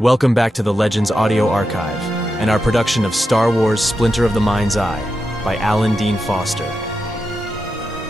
Welcome back to the Legends Audio Archive and our production of Star Wars Splinter of the Mind's Eye by Alan Dean Foster.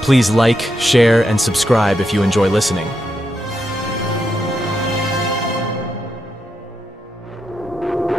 Please like, share, and subscribe if you enjoy listening.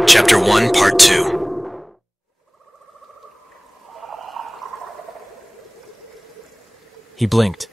Chapter 1, Part 2. He blinked.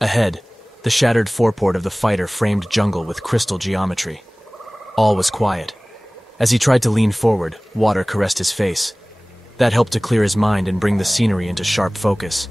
Ahead, the shattered foreport of the fighter framed jungle with crystal geometry. All was quiet. As he tried to lean forward, water caressed his face. That helped to clear his mind and bring the scenery into sharp focus.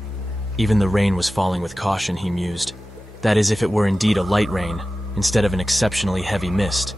Even the rain was falling with caution, he mused. That is, if it were indeed a light rain, instead of an exceptionally heavy mist.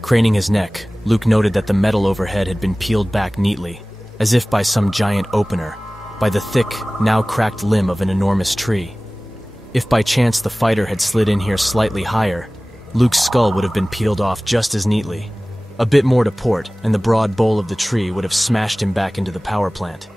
Craning his neck, Luke noted that the metal overhead had been peeled back neatly, as if by some giant opener, by the thick, now cracked limb of an enormous tree. If by chance the fighter had slid in here slightly higher, Luke's skull would have been peeled off just as neatly. A bit more to port, and the broad bole of the tree would have smashed him back into the power plant.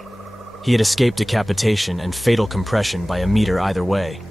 He had escaped decapitation and fatal compression by a meter either way.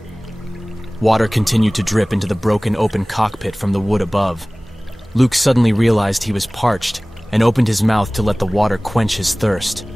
Water continued to drip into the broken open cockpit from the wood above. Luke suddenly realized he was parched and opened his mouth to let the water quench his thirst.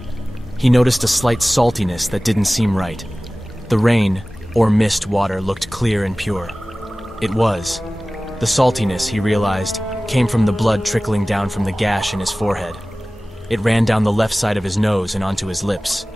He noticed a slight saltiness that didn't seem right. The rain, or mist water, looked clear and pure. It was. The saltiness, he realized, came from the blood trickling down from the gash in his forehead. It ran down the left side of his nose and onto his lips.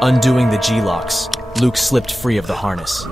Undoing the G-locks, Luke slipped free of the harness.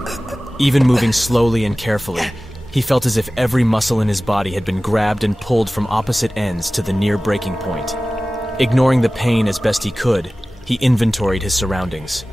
Even moving slowly and carefully, he felt as if every muscle in his body had been grabbed and pulled from opposite ends to the near breaking point. Ignoring the pain as best he could, he inventoried his surroundings.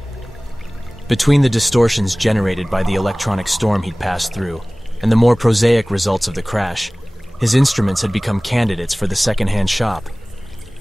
Between the distortions generated by the electronic storm he'd passed through, and the more prosaic results of the crash, his instruments had become candidates for the second-hand shop.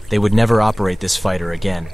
They would never operate this fighter again.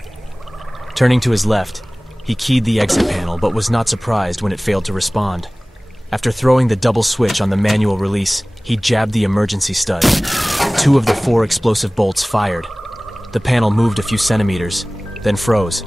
Turning to his left, he keyed the exit panel but was not surprised when it failed to respond. After throwing the double switch on the manual release, he jabbed the emergency stud. Two of the four explosive bolts fired. The panel moved a few centimeters, then froze.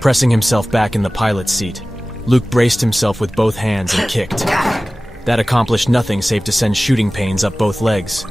Pressing himself back in the pilot's seat, Luke braced himself with both hands and kicked. That accomplished nothing save to send shooting pains up both legs.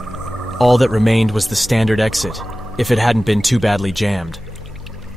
All that remained was the standard exit, if it hadn't been too badly jammed.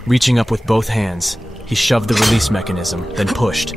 Reaching up with both hands, he shoved the release mechanism, then pushed.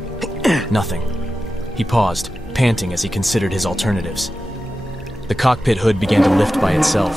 Nothing. He paused, panting as he considered his alternatives. The cockpit hood began to lift by itself.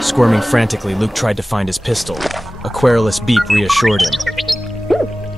Squirming frantically, Luke tried to find his pistol. A querulous beep reassured him.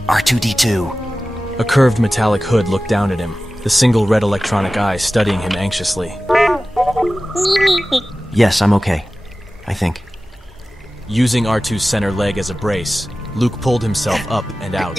R2D2. A curved metallic hood looked down at him, the single red electronic eye studying him anxiously. Yes, I'm okay. I think. Using R2's center leg as a brace, Luke pulled himself up and out.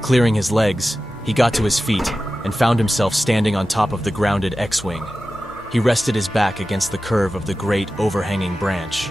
Clearing his legs, he got to his feet and found himself standing on top of the grounded X Wing. He rested his back against the curve of the great overhanging branch.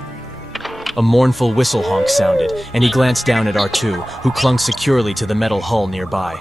A mournful whistle honk sounded, and he glanced down at R2, who clung securely to the metal hull nearby.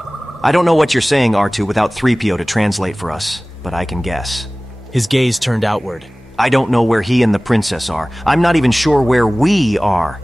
I don't know what you're saying, R2, without 3PO to translate for us, but I can guess. His gaze turned outward. I don't know where he and the princess are. I'm not even sure where we are.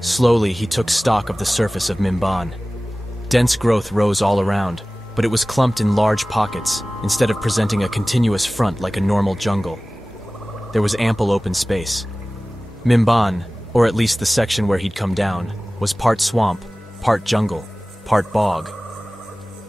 Slowly, he took stock of the surface of Mimban. Dense growth rose all around, but it was clumped in large pockets instead of presenting a continuous front like a normal jungle. There was ample open space. Mimban, or at least the section where he'd come down, was part swamp, part jungle, part bog.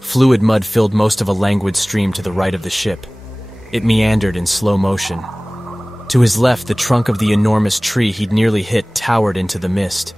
Fluid mud filled most of a languid stream to the right of the ship. It meandered in slow motion. To his left, the trunk of the enormous tree he'd nearly hit towered into the mist.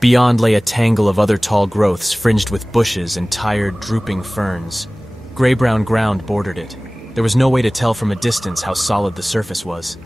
Beyond lay a tangle of other tall growths fringed with bushes and tired, drooping ferns. Gray brown ground bordered it. There was no way to tell from a distance how solid the surface was.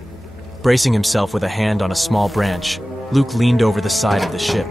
Bracing himself with a hand on a small branch, Luke leaned over the side of the ship.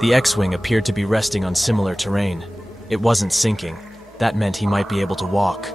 The X Wing appeared to be resting on similar terrain. It wasn't sinking. That meant he might be able to walk.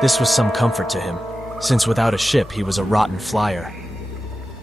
This was some comfort to him, since without a ship he was a rotten flyer.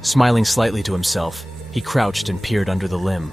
Smiling slightly to himself, he crouched and peered under the limb.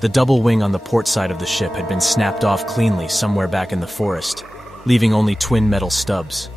The double wing on the port side of the ship had been snapped off cleanly somewhere back in the forest, leaving only twin metal stubs.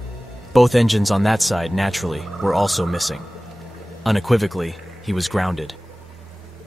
Both engines on that side, naturally, were also missing. Unequivocally, he was grounded.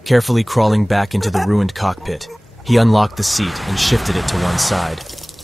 Carefully crawling back into the ruined cockpit, he unlocked the seat and shifted it to one side,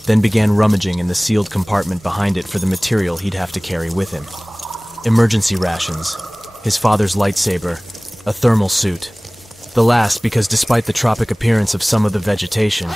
then began rummaging in the sealed compartment behind it for the material he'd have to carry with him. emergency rations, his father's lightsaber, a thermal suit. The last because despite the tropic appearance of some of the vegetation,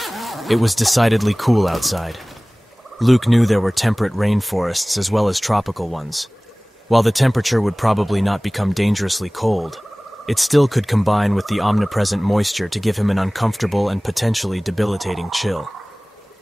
it was decidedly cool outside. Luke knew there were temperate rainforests as well as tropical ones. While the temperature would probably not become dangerously cold, it still could combine with the omnipresent moisture to give him an uncomfortable and potentially debilitating chill.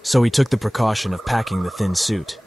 So he took the precaution of packing the thin suit.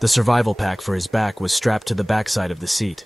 The survival pack for his back was strapped to the backside of the seat.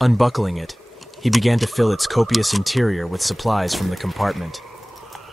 Unbuckling it, he began to fill its copious interior with supplies from the compartment.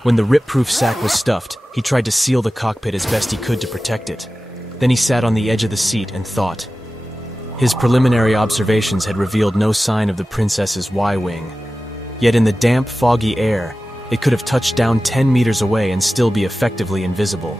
When the rip-proof sack was stuffed, he tried to seal the cockpit as best he could to protect it. Then he sat on the edge of the seat and thought. His preliminary observations had revealed no sign of the princess's Y-wing. Yet in the damp, foggy air, it could have touched down 10 meters away and still be effectively invisible.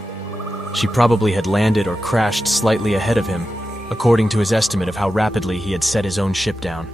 She probably had landed or crashed slightly ahead of him, according to his estimate of how rapidly he had set his own ship down.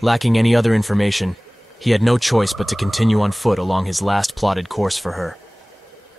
Lacking any other information, he had no choice but to continue on foot along his last plotted course for her.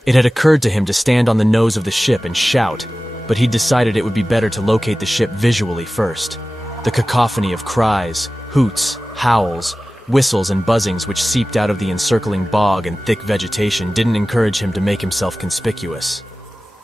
It had occurred to him to stand on the nose of the ship and shout, but he decided it would be better to locate the ship visually first. The cacophony of cries, hoots, howls, whistles, and buzzings which seeped out of the encircling bog and thick vegetation didn't encourage him to make himself conspicuous.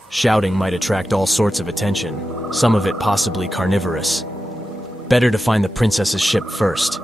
Shouting might attract all sorts of attention, some of it possibly carnivorous. Better to find the princess's ship first.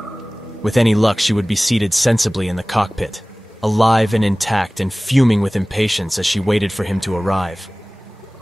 With any luck, she would be seated sensibly in the cockpit, alive and intact and fuming with impatience as she waited for him to arrive.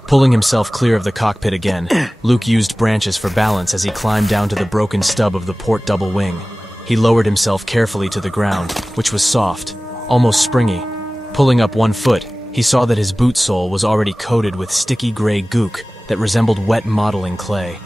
Pulling himself clear of the cockpit again, Luke used branches for balance as he climbed down to the broken stub of the port double wing. He lowered himself carefully to the ground, which was soft, almost springy. Pulling up one foot, he saw that his boot sole was already coated with sticky gray gook that resembled wet modeling clay.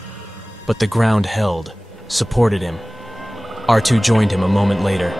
But the ground held, supported him. R2 joined him a moment later.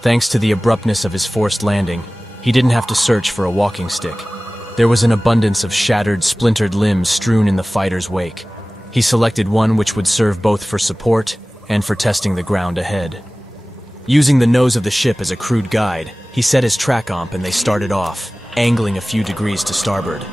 Thanks to the abruptness of his forced landing, he didn't have to search for a walking stick. There was an abundance of shattered, splintered limbs strewn in the fighter's wake. He selected one which would serve both for support and for testing the ground ahead. Using the nose of the ship as a crude guide, he set his TRACOMP and they started off, angling a few degrees to starboard.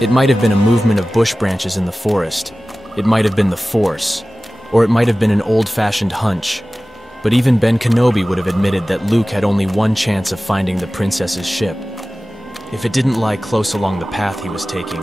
It might have been a movement of bush branches in the forest. It might have been the Force. Or it might have been an old-fashioned hunch. But even Ben Kenobi would have admitted that Luke had only one chance of finding the princess's ship. If it didn't lie close along the path he was taking,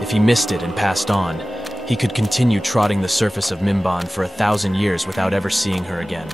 if he missed it and passed on, he could continue trotting the surface of Mimban for a thousand years without ever seeing her again.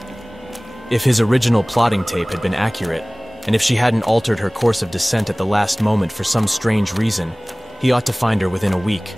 If his original plotting tape had been accurate, and if she hadn't altered her course of descent at the last moment for some strange reason, he ought to find her within a week.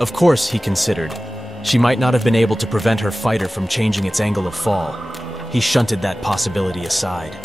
Of course, he considered, she might not have been able to prevent her fighter from changing its angle of fall. He shunted that possibility aside.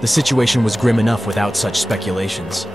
The situation was grim enough without such speculations.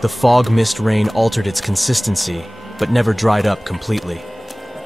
The fog mist rain altered its consistency, but never dried up completely.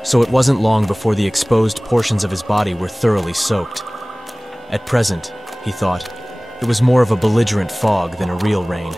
So it wasn't long before the exposed portions of his body were thoroughly soaked. At present, he thought, it was more of a belligerent fog than a real rain.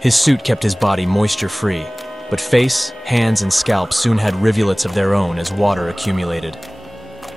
His suit kept his body moisture-free, but face, hands, and scalp soon had rivulets of their own as water accumulated.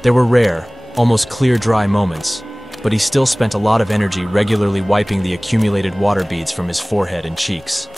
They were rare, almost clear dry moments, but he still spent a lot of energy regularly wiping the accumulated water beads from his forehead and cheeks.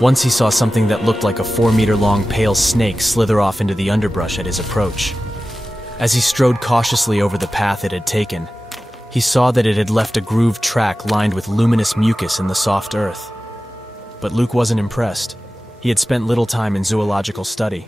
Once he saw something that looked like a four-meter-long pale snake slither off into the underbrush at his approach. As he strode cautiously over the path it had taken, he saw that it had left a grooved track lined with luminous mucus in the soft earth. But Luke wasn't impressed. He had spent little time in zoological study.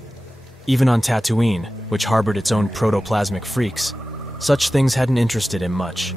Even on Tatooine, which harbored its own protoplasmic freaks, such things hadn't interested him much.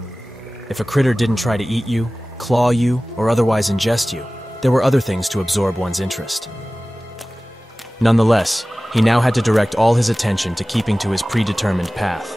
If a critter didn't try to eat you, claw you, or otherwise ingest you, there were other things to absorb one's interest. Nonetheless, he now had to direct all his attention to keeping to his predetermined path.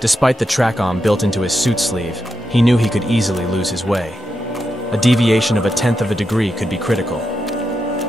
Despite the TRACOMP built into his suit sleeve, he knew he could easily lose his way. A deviation of a tenth of a degree could be critical.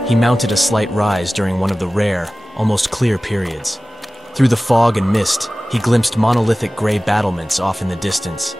He mounted a slight rise during one of the rare, almost clear periods. Through the fog and mist, he glimpsed monolithic gray battlements off in the distance.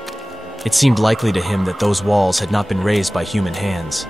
It seemed likely to him that those walls had not been raised by human hands.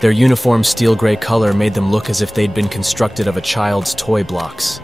Their uniform steel gray color made them look as if they'd been constructed of a child's toy blocks.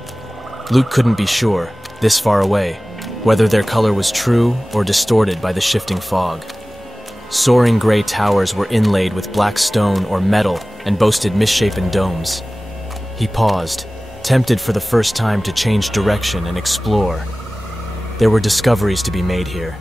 Luke couldn't be sure, this far away, whether their color was true or distorted by the shifting fog. Soaring gray towers were inlaid with black stone or metal and boasted misshapen domes. He paused, tempted for the first time to change direction and explore. There were discoveries to be made here.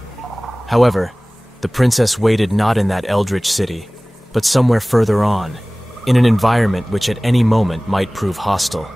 However, the princess waited not in that eldritch city, but somewhere further on, in an environment which at any moment might prove hostile.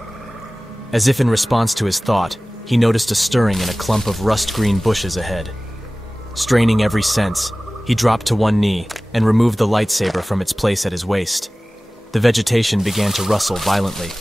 As if in response to his thought, he noticed a stirring in a clump of rust-green bushes ahead. Straining every sense, he dropped to one knee and removed the lightsaber from its place at his waist. The vegetation began to rustle violently.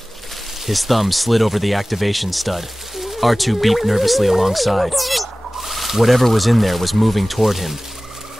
His thumb slid over the activation stud. R2 beeped nervously alongside. Whatever was in there was moving toward him.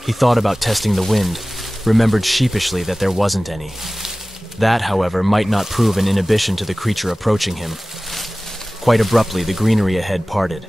He thought about testing the wind, remembered sheepishly that there wasn't any. That, however, might not prove an inhibition to the creature approaching him. Quite abruptly, the greenery ahead parted.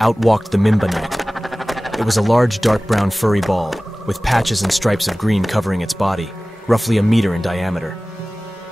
Out walked the Mimbanite. It was a large dark brown furry ball, with patches and stripes of green covering its body, roughly a meter in diameter.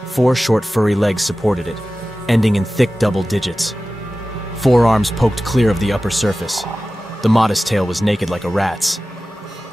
Four short furry legs supported it, ending in thick double digits. Four arms poked clear of the upper surface. The modest tail was naked like a rat's.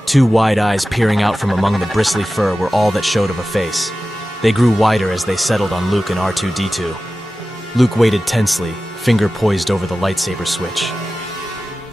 Two wide eyes peering out from among the bristly fur were all that showed of a face. They grew wider as they settled on Luke and R2-D2. Luke waited tensely, finger poised over the lightsaber switch.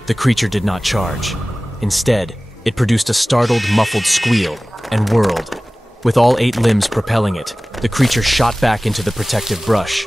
The creature did not charge. Instead, it produced a startled, muffled squeal and whirled. With all eight limbs propelling it, the creature shot back into the protective brush.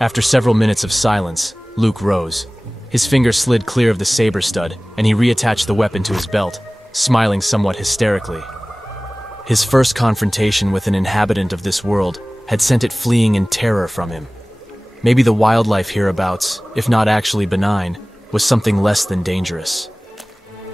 After several minutes of silence, Luke rose. His finger slid clear of the saber stud, and he reattached the weapon to his belt, smiling somewhat hysterically. His first confrontation with an inhabitant of this world had sent it fleeing in terror from him. Maybe the wildlife hereabouts, if not actually benign, was something less than dangerous.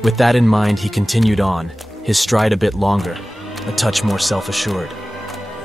With that in mind, he continued on, his stride a bit longer, a touch more self-assured.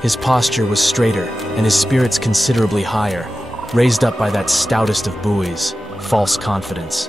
His posture was straighter, and his spirits considerably higher, raised up by that stoutest of buoys, false confidence.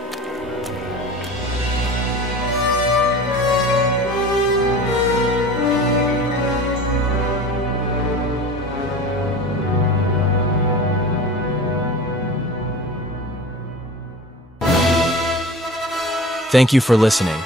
Thank you for listening.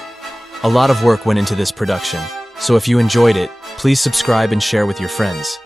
A lot of work went into this production, so if you enjoyed it, please subscribe and share with your friends.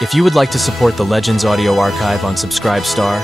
If you would like to support the Legends Audio Archive on Subscribestar,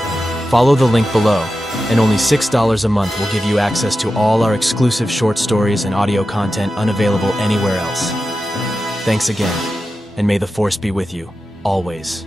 follow the link below, and only $6 a month will give you access to all our exclusive short stories and audio content unavailable anywhere else. Thanks again, and may the Force be with you, always.